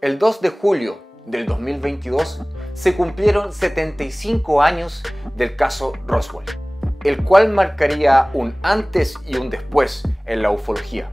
El 2 de julio del 2022 se cumplieron 75 años del caso Roswell, el cual marcaría un antes y un después en la ufología.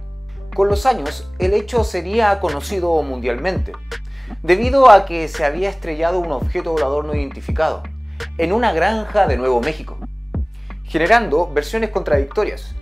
Con los años, el hecho sería conocido mundialmente, debido a que se había estrellado un objeto volador no identificado en una granja de Nuevo México, generando versiones contradictorias,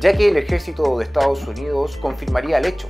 ya que el ejército de Estados Unidos confirmaría el hecho,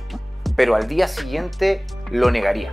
pero al día siguiente lo negaría.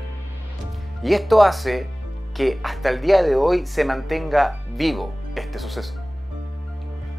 Y esto hace que hasta el día de hoy se mantenga vivo este suceso.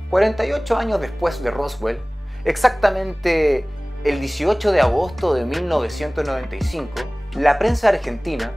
48 años después de Roswell, exactamente el 18 de agosto de 1995, la prensa argentina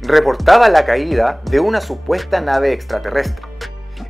reportaba la caída de una supuesta nave extraterrestre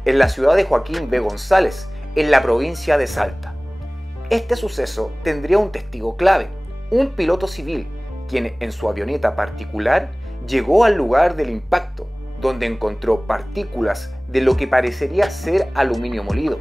en la ciudad de Joaquín B. González, en la provincia de Salta. Este suceso tendría un testigo clave, un piloto civil, quien en su avioneta particular llegó al lugar del impacto, donde encontró partículas de lo que parecería ser aluminio molido,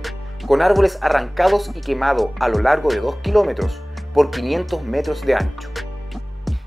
con árboles arrancados y quemado a lo largo de 2 kilómetros por 500 metros de ancho.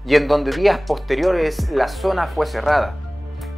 Y en donde días posteriores la zona fue cerrada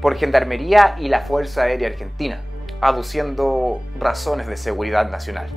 por Gendarmería y la Fuerza Aérea Argentina, aduciendo razones de seguridad nacional.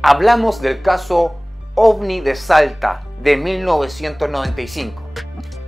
Hablamos del caso OVNI de Salta de 1995.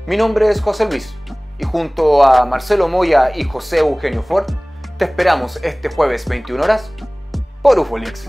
Mi nombre es José Luis y junto a Marcelo Moya y José Eugenio Ford te esperamos este jueves 21 horas por UFOLIX.